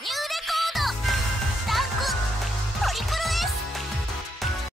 牛的。